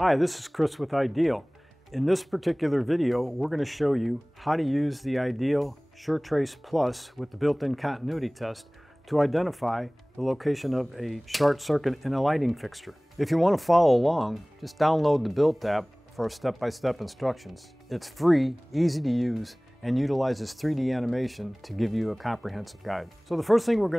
Hi, this is Chris with Ideal. In this particular video, we're going to show you how to use the Ideal SureTrace Plus with the built-in continuity test to identify the location of a short circuit in a lighting fixture. If you want to follow along, just download the BILT app for step-by-step -step instructions. It's free, easy to use, and utilizes 3D animation to give you a comprehensive guide. So the first thing we're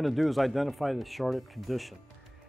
going to do is identify the shorted condition.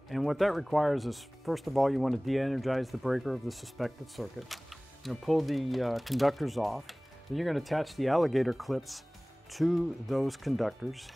And what that requires is, first of all, you want to de-energize the breaker of the suspected circuit. You're going to pull the uh, conductors off. Then you're going to attach the alligator clips to those conductors.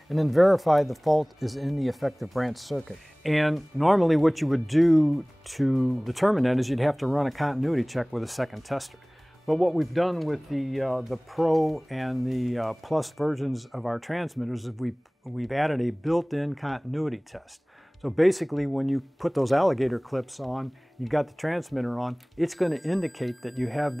And then verify the fault is in the effective branch circuit. And normally what you would do to determine that is you'd have to run a continuity check with a second tester. But what we've done with the, uh, the Pro and the uh, Plus versions of our transmitters is we've, we've added a built-in continuity test. So basically when you put those alligator clips on, you've got the transmitter on, it's going to indicate that you have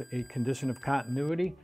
a condition of continuity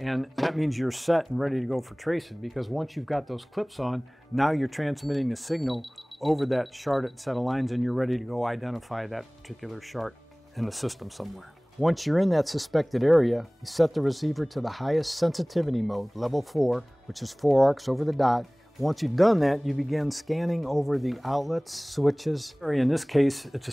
and that means you're set and ready to go for tracing because once you've got those clips on, now you're transmitting the signal over that shorted set of lines and you're ready to go identify that particular short in the system somewhere. Once you're in that suspected area, you set the receiver to the highest sensitivity mode, level 4, which is 4 arcs over the dot, once you've done that, you begin scanning over the outlets, switches. In this case, it's a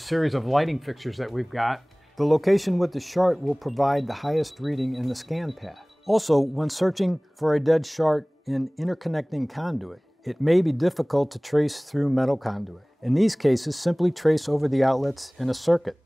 series of lighting fixtures that we've got. The location with the short will provide the highest reading in the scan path. Also, when searching for a dead short in interconnecting conduit, it may be difficult to trace through metal conduit. In these cases, simply trace over the outlets in a circuit.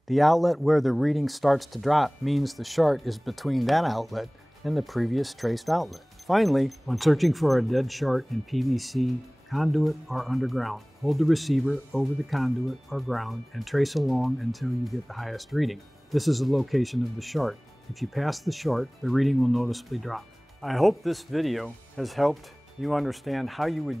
The outlet where the reading starts to drop means the short is between that outlet and the previous traced outlet. Finally, when searching for a dead short in PVC, conduit, or underground, hold the receiver over the conduit or ground and trace along until you get the highest reading. This is the location of the short. If you pass the short, the reading will noticeably drop. I hope this video has helped you understand how you would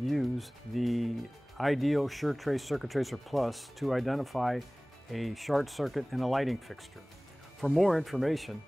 use the Ideal SureTrace Circuit Tracer Plus to identify a short circuit in a lighting fixture. For more information,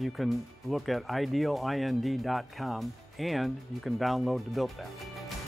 you can look at idealind.com and you can download the BILT app.